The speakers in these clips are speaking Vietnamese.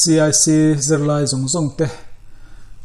CIC zirlai zong zong te.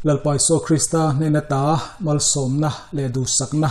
Lalpai so krista ne na ta, mal som na, le du sak na.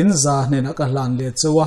In za ne na ka lan le chawa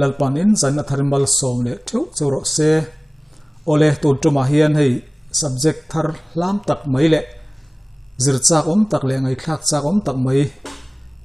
lalpan in zan na thar mal som le thu choro se. Ole tu tu ma hian hei, subject thar lam tak mai le. Zir cha om tak le ngai thak cha om tak mai.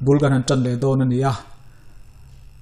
Bulgan han tan le don ani ya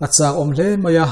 a chak om le maya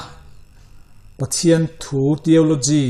pathian thu theology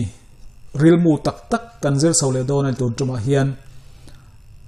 ril mu tak tak kan zir so le do an tun chuma ah hian.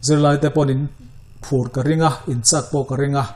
Zir lai te pon in phur ka ringa ah, in chak po ka ringa ah.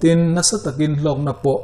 tin na sa takin lok na po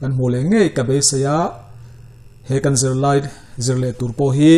kan mu le ngei ka be se ya. He kan zir lai, zir le tur po hi.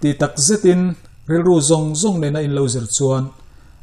Ti tak zetin ril ru zong zong le na in lo zir chuan.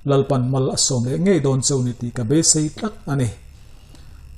Lalpan mal asom le ngei don chou ni ti ka be se tak ani.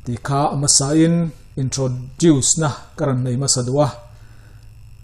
Ti kha amasa in, introduce na karan nei masadwa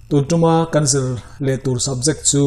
tuntuma kanzir le tur subject chu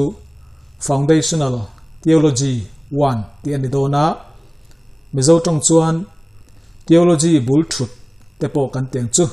foundational theology 1 ti ani dona mizo tong chuan, theology bul thut te po kan teng chu.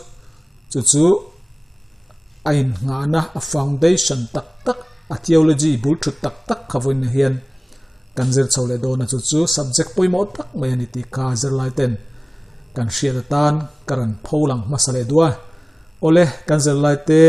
Chu chu, ain nga na, a foundation, tak tak, a theology bul thut tak tak khavun hian kan zir chole dona chu chu, subject poimo tak, mai ani ti ka zer lai ten. Kan shia tan, karan pholang masale dua. Ole kan zir lai te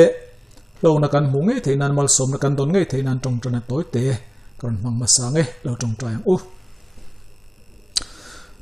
lo na kan mu nge theinan mal som na kan don nge theinan trồng tona tối tệ. Còn mang mà sáng nghe lâu trồng trai u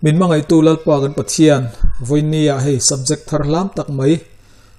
mang cái tu lal pa kan với nia hay subject thar lam tak mấy.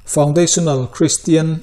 Foundational christian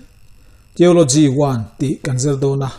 theology one ti kan zer do na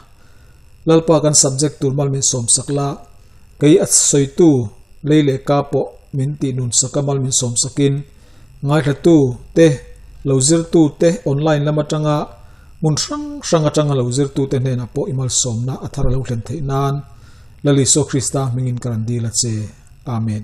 lal pa kan subject tu mal min som sakla cái at soi tu leile ka po min ti nun sakamal min som sakin ngai tha tu te lâu zir tu te online lama tanga mun sang sang atanga lo zir tu ten na po imal som na athara lo hlen thei nan. Lali so krista mingin karan di la che. Amen.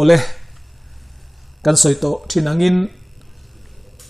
Ole, kan soi to thinangin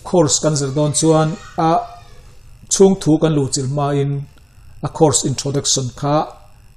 course kan zer don chuan. A chung thu kan lu chil ma in. A course introduction kha.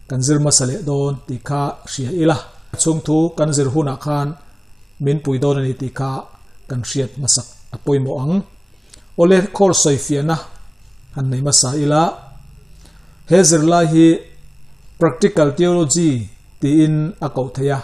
Kan zir masale don ti kha ria ila. Chung thu kan zir huna khan. Min pui don ani ti kha. Kan riat masak apoi mo ang ole khor soi fiana han nei masa ila. Hezir la hi practical theology ti in a ko thaya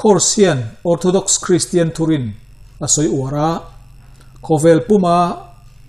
khorsian orthodox christian Turin, a soi wara khovel puma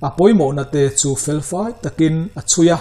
apoi mo na te chu felfai takin a chuya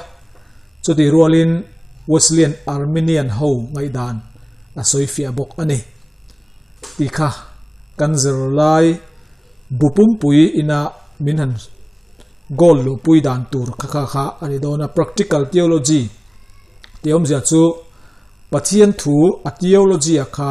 chuti rualin wesleyan armenian ho ngai dan a soi fia bok ani. Tikha kan zirlai bupum pui ina min han goal lu pui dan tur. Kha kha kha. Ani dona practical theology. Tiom zia chu pathian thu a theology a kha.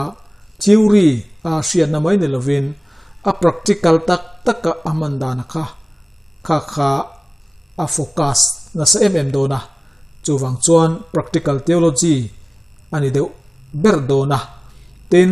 Theory a hriat namai ne lovin a practical tak tak a amandana kha. Kha kha a focus na sa mm dona chu wang chuan practical theology. Ani deuh ber dona tin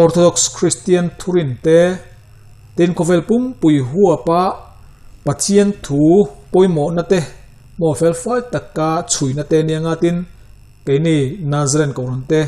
orthodox christian thurin te tin kovel pum pui hua pa pathian thu poimo na te, mo fel fai takka chui na te nianga tin ke ni nazaren ko ron te,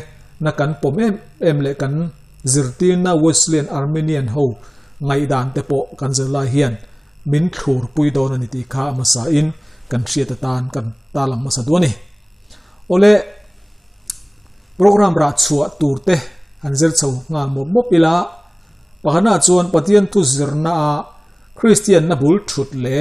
na kan pom em em le kan zirtin na wesleyan armenian ho, ngai dan te po kan zela hian, min khur pui don ani ti kha masa in, kan hriat tan kan sa masa duani ole, program ra chua turte an zel chho nga mo mo pila pahana chuan pathian tu zirna a christian na bul thut le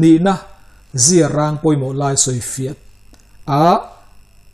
ni na zia rang poimo lai soi fiat a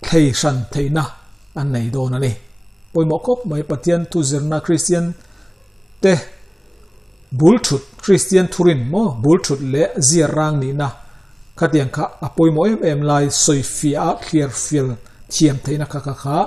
thei shan thei na an nei do na ni poimo khop mai pathian tu zirna christian te bul thut christian thurin mo bul thut le zia rang ni na khatiang kha apoimo em em lai soi fia clear feel thiam theina kha kha kha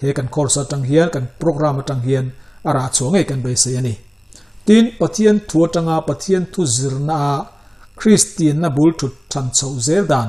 he kan course atang hian kan program atang hian ara chongai kan bây se ani tin pathian thu atanga pathian thu zirna christian na bul thu chan chau zel dan.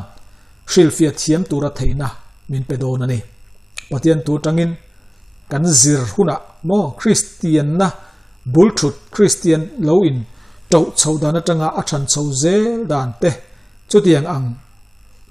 Shil fia thiam tura theina min pe don ani pathian tu tangin kan zir huna mo christian na bul thu christian lo in tau chau dan atanga a chan chau zel dan te chu ang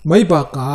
mai ba ka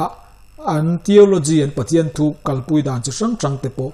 an theology an pathian thu kalpui dan chi sang chang te po.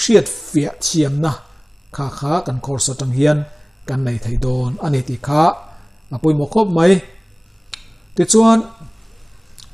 Hriat fia chiam na. ข้าค้ากันคอร์สตังเฮียนกันในไทยโดนอันนี้ที่ข้าปุยหมกบไหมติดชวน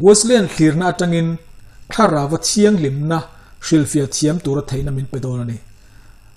วสเลนขีรนาจังอินถ้าราวัดเชียงลิมนะชิลฟิอาเทียมตัวรถไทยนามินไปโดนนี่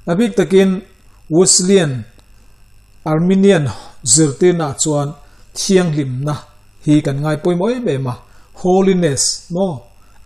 นับิกตะกินวสเลนอาร์เมเนียนซิร์ตินาจวนเชียงลิมนะฮีกันง่ายปุยมวยเบม่า holiness no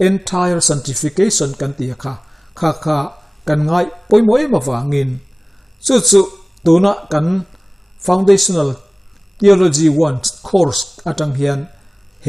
entire sanctification กันเตียค่ะค่ะค่ะกันง่ายปุยมวยมาฟังิน 这次读那跟 foundational theology one course อาจารย์เฮียนเฮ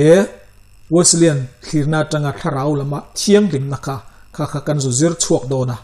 วสเลียนขีนาจังอาทาราละมาเทียงลิมนะคะค่ะค่ะกันสุจิรชวกโดนะ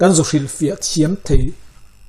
กันสุชิลฟียเทียมไท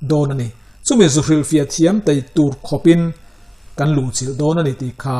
โดนนี่ซึ่งมีสุชิลฟียเทียมไทยตูร์คอบินกันลูจิลโดนนี่ที่ค่ะ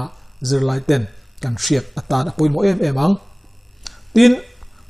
จอรไลเตนกันเชียร์อัตราดปุยโมเอ็มเอ็มังติน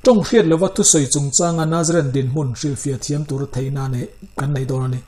trong khi là vật thu soi chung changa nazaren din hun hril phía thiam tur thấy na này căn này đó này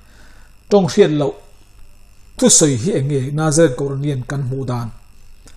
trong hriat lo thu soi hi enge nazaren koronian căn mu dan.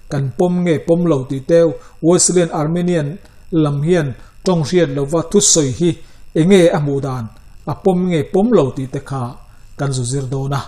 Căn pom nghe pom lo ti teu, Wesleyan Armenian lam hiền trong riat là vật thu soi hi enge amu dan. A pom nghe pom lo ti te kha căn zu zir do na.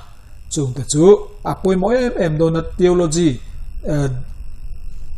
Chung te chu, a poi mo em em do na theology eh,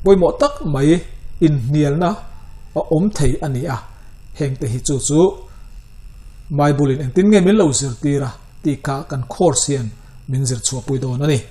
poi mo tak mai in niel na a om thei ani a à. heng te hi chu chu mai bulin en tin nge min lo zir ti ra. Ti ka kan course hiện min zir chu pui do này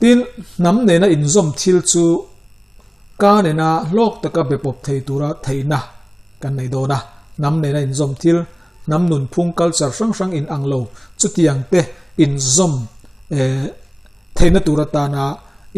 tin nam ne na in zom thil chu ka ne na lok ta be pop thei tura thei na. Kan nei do na. Nam ne na in zom thil nam nun phung culture sang sang in anglo chu tiang te in zom e eh, thei na tura ta na.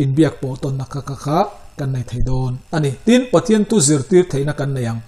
In biak po ton na kha. กันในไทยโดนอันนี้ทีนปัจจัยนตุจิตีไทยนักกันในยัง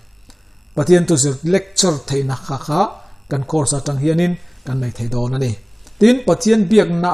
ปัจจัยนตุจิตเลคเชอร์ไทยนักข้าวกันคอร์สต่างเฮียนินกันในไทยโดนอันนี้ทีนปัจจัยเบียกนา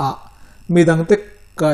มีดังเต็กไก่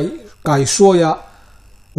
ไก่ชัวยะ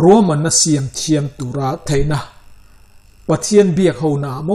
รัวมันนัะเสียมเทียมตุระไทยนะปัจจัยเบียกเฮาน้าโม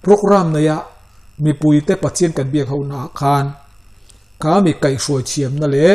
โปรแกรมเนียมีปุยเตปัจจัยกันเบียกเฮาน้าคานข้ามีไก่ชัวยเทียมนั่นแหละ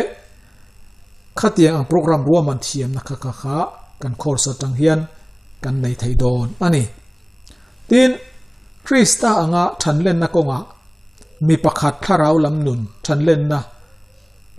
ข้าเตียงอังโปรแกรมรัวมันเทียมนะค่ะค่ะ kan khor sa tang hian kan nei thei don ani tin krista anga thanlen na konga mi pakhat tharau lam nun thanlen na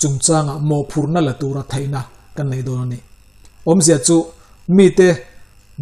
chung changa mo phurna la tura thaina kan nei don ni om zia chu mi te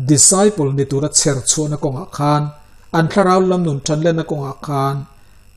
disciple ni tura cher chona konga khan an tharau lam nun than le na konga khan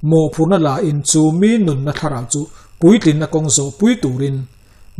mo phurna la in chu mi nun na tharau chu puitlin na kong zo pui turin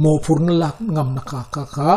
mo phurna la ngam na kha kha kha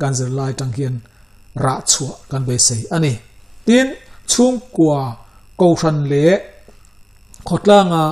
kan zer lai tang hian ra chua kan be sei ani à tin chung kwa ko ran le khotla nga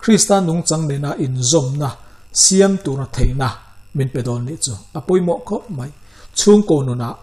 kristan nung chang ne na in zom na siam tu na mình min pe don chứ. chu apoi mo ko mai chung ko nu na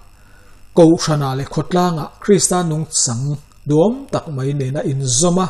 ko lễ le khotla nga kristan nung chang dom tak mai nên na in zoma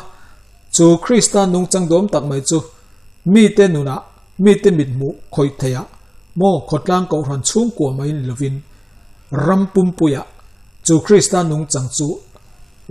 chu kristan nung chang dom tak mai chu mi te nu na, mi te mit mu khoi theya mo khotlang ko ran chung ko mai lovin ram pum puya chu kristan nung chang chu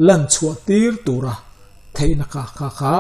lan chua tir tura theina kha kha kha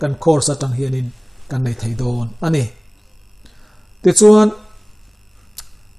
kan khor sa tang hianin kan nei thei don ani ti chuan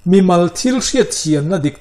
mi mal thil hriat thiam na dik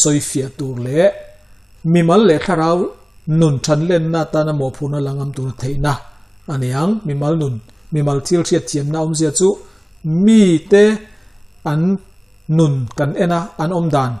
soi fia tur le mi mal le tharau nun than len na ta na mo phuna langam tur theina aniang mi mal nun mi mal thil hriat thiam na om zia chu mi te an nun kan ena an om dan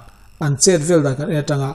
an chet vel da kan ena tanga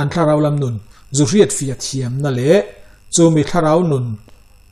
an tharau lam nun zu hriat fia thiam na le chu mi tharau nun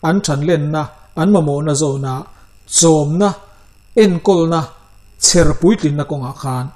an than len na an mamo na zo na chom na en kol na cher puitlin na konga khan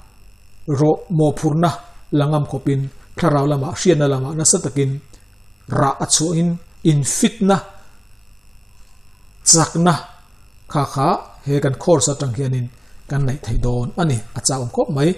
ro mo phurna langam khopin tharau lama hrian na lama na satakin ra achu in in fit na chakna kha kha he kan khor sa tang hianin kan nei thei don ani acha om ko mai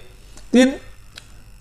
tin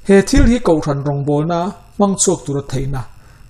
he thil hi ko than rong bol na mang chuak tur theina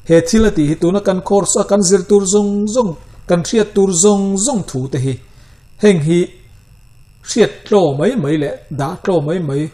he thil ati hi tu na kan khor sa kan zir tur zong zong kan thriat tur zong zong thu te hi. Heng hi riết trô mấy mấy lệ đã trô mấy mấy.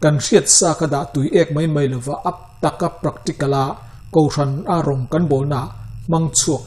Cần riết sa cả đã tui ek mấy mấy áp ap taka practicala câu thần a rong kan bộ na mang chuak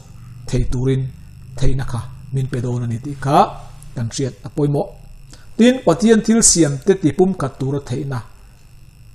thei turin thei na kha. Min pedo na ni ti kha kan riết apoi mo tin pathian thil siam te ti pum ka tur thei na.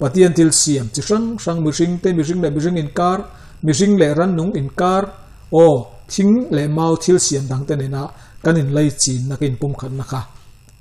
Pathian thil siam chi sang sang mi ring te mi ring le mi ring in kar mi ring le ran nung in kar. O thing le mau thil siam dang te ne na kan in lei chin na kin pum khat na kha.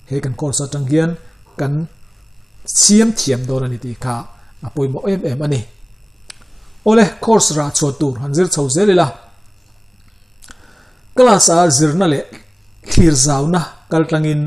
He kan kol sa tang hian kan siam thiam do na ni ti kha. À Apoi mo em em ani ole course ra cho tur hanzir chho zelila class a zirna le thlir zauna kaltangin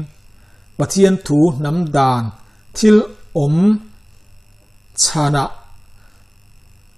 บัเทียนถูน้ำดานทิลอมชานะ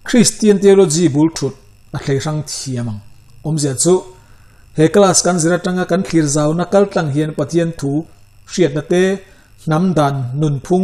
คริสเตียนเทโลจีบุลทุดอัตเลรังเทียมังอมเจ้าจูเฮกลาสกันสิระตังกันขีรจาวนักลตังเฮียนบัเทียนถูเสียดนาเตน้ำดานนุนพุง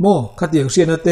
โมขัดเดียงเสียดนาเต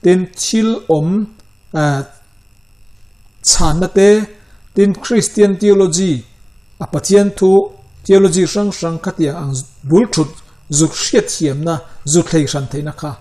เต็นทิลอมชานาเตเต็นคริสเตียนเทโลจีอปเทียนถูเทโลจีช่ sang sang khatia ang ด zuk hriat thiam na zuk thlei ran theina kha.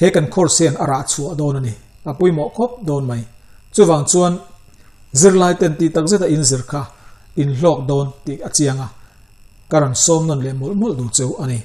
He kan khor sen ara chu adon ani apui mo oh khop don mai. Chuwang chuan zirlai ten ti tak zeta in zir kha in hlok don ti achianga. Karan som non le mul mul du cheu ani.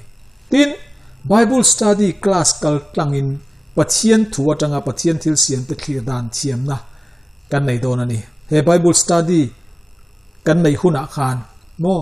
Tin, bible study class kal tlangin pathian thu atanga pathian thil sian te thlir dan thiam na. Kan nei don ani. He bible study kan nei huna khan. Mo,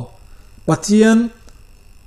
pathian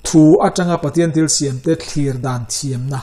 thu atanga pathian thil siam te thlir dan thiam na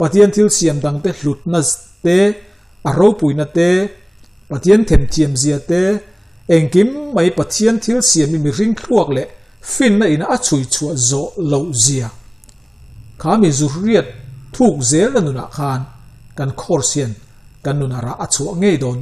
pathian thil siam dang te hlut na te aro puina te pathian them thiam zia te engkim mai pathian thil siam mi ring thuak le fin na ina a chui chua zo lo zia khami zuriat thuk zel na nuna khan kan khor sian kan nuna ra a chu ngei don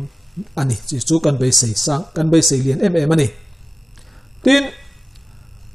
ani chi chu kan bei sei sang kan bei sei lian em em ani tin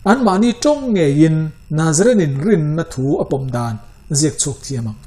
อันมานี่จงเงียินนาเซรินรินนัทูอปมดานเจียกชกเทียมัง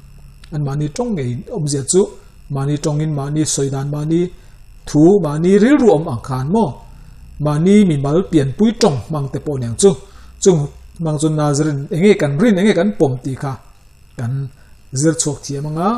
อันมานี่จงเงียนอมเจียกชุมานี่จงอินมานี่สอยดานมานี่ทูมานี่ริรวมอังคารมอมานี่มีมาลเปลี่ยนปุ้ยจงมังเตปอนอย่างจุจุงมังจุนนาเรินเองกันรินเองกันปมตีค่ะกันเจียกชกเทียมังอะ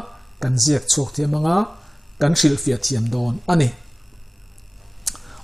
กันเจียกชกเทียมังอะกันชิลเฟียเทียมโดนอันนี้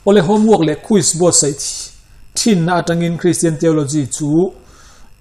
โอเลโฮมวกเลคุยสบอสไซที ชินอาจังอินคริสเตียนเทโอโลจีจู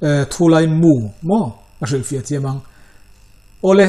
เอ่อทุไลมูมออาศัอเฟียเทียมังโอเล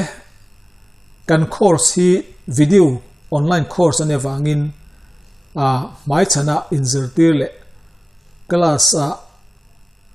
กันคอร์สทีวิดีโอออนไลน์คอร์สอันเนวังอินอ่าไม่ชนะอินเซอร์ตีเลคลาสอะ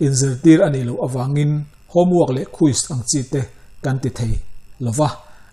อินเซอร์ตีอันนี้เราอวังอินโฮมวอกเล็กคุยสังจิตเตกันติเทลว่ะ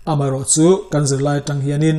อามารอจูกันเซอร์ไลจังเฮียนิน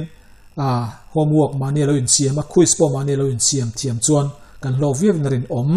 อ่าโฮมวอกมาเนี่ยเราอินเซียมคุยสปอมาเนี่ยเราอินเซียมเทียมจวน kan lo viek narin om.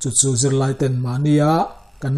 Chu chu zirlai ten mania kan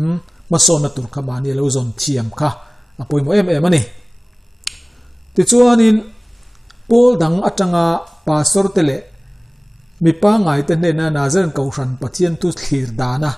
masona tur kha mania lo zon thiam kha. Apoi mo em em ani ti chuanin pol dang atanga pastor tele mi pa ngai te ne na nazan ko ran pathian tu thlir dana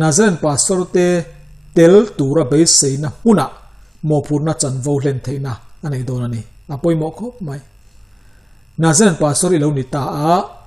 nazan pastor te tel tura be seina huna mo purna chan vo len theina anei donani apoi mo kho mai. Nazan pastor ilo ni ta a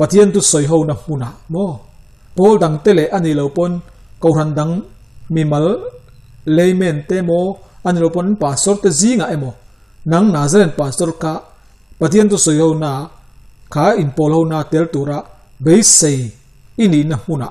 pathian tu soi ho na huna mo pol dang tele ani lo pon ko ran dang mi mal leimen te mo ani lo pon pastor te zinga emo nang nazaren pastor ka pathian tu soi ho na kha in pol ho na tel tura be sei ini na huna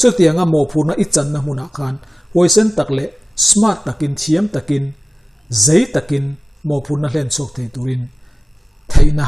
chu tianga mo phuna i chan na huna khan voice takle smart takin thiam takin zai takin mo phuna len chok the turin thaina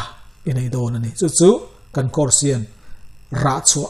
inai don ani chu chu kan korsian ra chu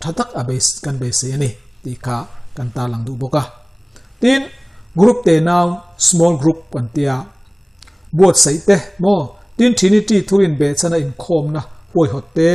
thatak abes kan be se ani ti kha kan ta lang du boka tin group te now small group kan tia bot sai te mo tin trinity thurin be chana in khom na hoi hot te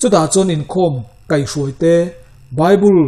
chu da chon in khom kai hruai te bible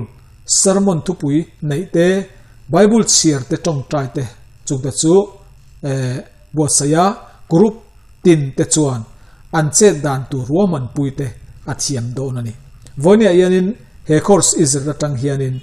sermon thu pui nei te bible chiar te tong trai te chung te chu e bot saya group tin te chuan an che dan tu roman pui te a thiam do na ni. Vonia yanin he course is ra tang hianin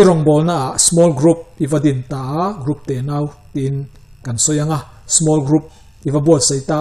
rong bol na, small group ivadin ta, group te now tin kan soyanga. Small group iwa bot sai ta,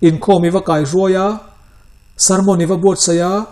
in khom iwa kai roya sermon iwa bot saya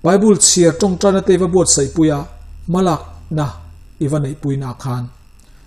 bible chiar tong trana te iwa bot sai puya. Malak na iwa nei puina khan.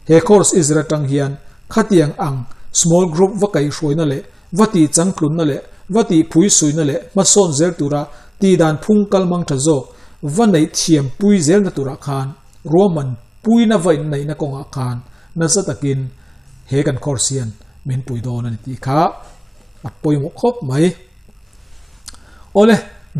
He course is ra tang hian khatiang ang small group wa kai hroina le. วัติจังกลุ่นนั่นแหละวัติพุยสุยนั่นแหละมาส่งเซลตุระตีดานพุ่งกลมังทะโจวันไหนเทียมปุยเซลนตุระคานรวมมันปุยนวัยไหนนักองอาคารนั่นสักกินเฮกันคอร์เซียนเมนปุยโดนันตีขาอปอยมกคบไหมโอเล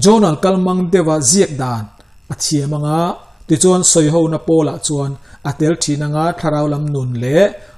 จอนัลกลมังเดวะเสียกดานอเทียมังอาติจวนสอยหูนโปละจวนอเตลทีนังอาทาราวลำนุนเล่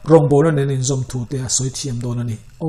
รองโบนันเนินจมถูเตะสอยเทียมโดนนี่โอ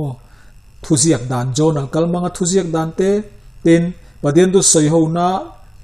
thuziak dan jonal kalmanga thuziak dan te tin padian du soi ho na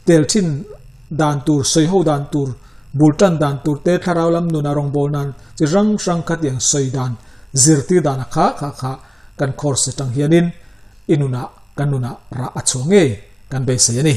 tel thin dan tur soi ho dan tur bultan dan tur te tharau lam nun a rong bol nan chi rang rang khat yang soi dan zirti dan kha kha kha kan khor se tang hianin inuna kanuna ra achonge kan be se ni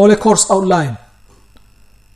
ole course outline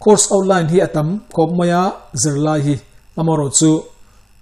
course outline hi atam kop maya zirlai hi amaro chu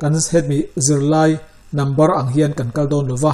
kan het mi zirlai number ang hian kan kal don lova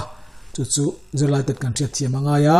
chu chu zirlai kan thia thiam anga ya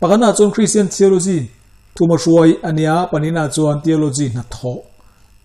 pagana chon christian theology. Thuma ruai ania panina chuan theology na tho.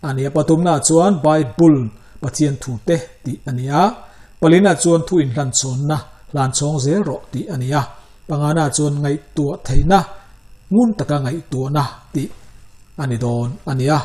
Ania patumna chuan bible pathian thu te ti ania. Palina chuan thu in hlan chon na. Lan chong zero ti ania. Pangana chuan ngai tua theina ngun taka ngai tua na ti ani don ania.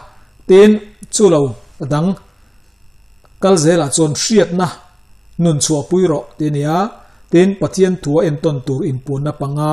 Tin chulo adang. Kal zela chon hriat na nun chua puiro tinia tin pathian thua en ton tur in pu na panga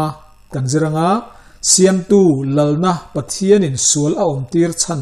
kan ziranga siam tu lalna pathian in sual a om tir chan.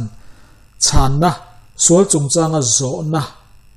Chan na, sual chungchanga zo na.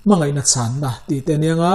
Mangai na chan na, ti te nianga.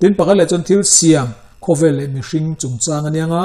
Tin le chon thil siam, khovel le mi hring nia nga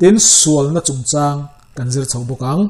tin sual na chung chang, kan zir chho bokang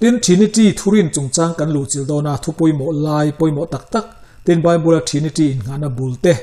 tin trinity thurin chungchang kan lu chil dona thu poimo lai poimo tak tak. Tin bible trinity in ngana bulte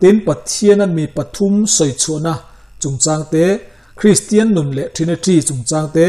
tin pathian an mi pathum soi chona chungchang te christian nun le trinity chungchang te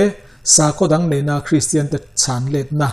sa ko dang ne na christian te chan let na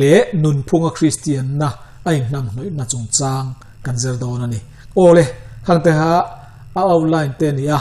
le nun phunga christian na ai nam noi na chungchang kan zer dona ni ole khang te ha a outline te ni a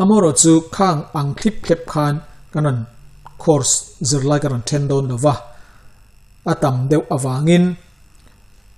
amoro chu khang ang clip clip khan kanan course zirlai karan tendon lova atam deuh awangin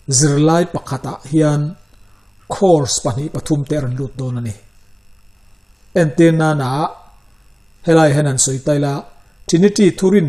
zirlai pakata hian course pani pathum te ran lut don ani entena na helai henan soi taila trinity thurin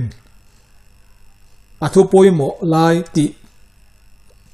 athu poimo lai ti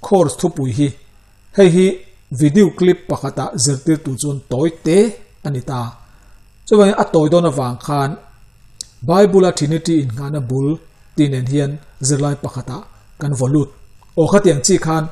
course thu pui hi hei hi video clip pakata zirtir tu chun toy te anita chuwang a toy don awang khan bible trinity in ngana bul tin en hian zirlai pakata kan volut โอขัดยังที่ขัน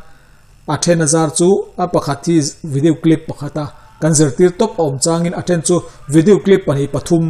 อาเทนซาร์จูอาปขัดที่วิดีโอคลิปปะขัดตากันเสิร์ตีตบอมจางินอาเทนจูวิดีโอคลิปปนีปทุม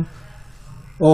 โอ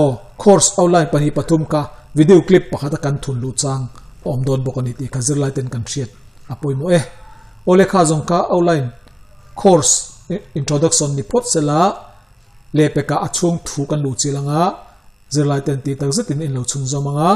คอร์สออนไลน์ปนีปทุมกาวิดีโอคลิปปะขัดกันทุนลูจางอมโดนบกนิติกันเสิร์ไลเต็นกันเชียดอปอยโมเอโอเลข้าจงกาออนไลน์คอร์สอินโทรดักชันนี่พดเสละเลเปกาอช่วงทูกันลูจิลังอาเสิร์ไลเต็นตีตักจิตินอินราชุนจอมังอา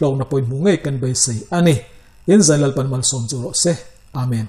ลองนับปอยมุงเงกันไปสิอันนี้ Yenza ilali bantu balisontsolo se. Amen.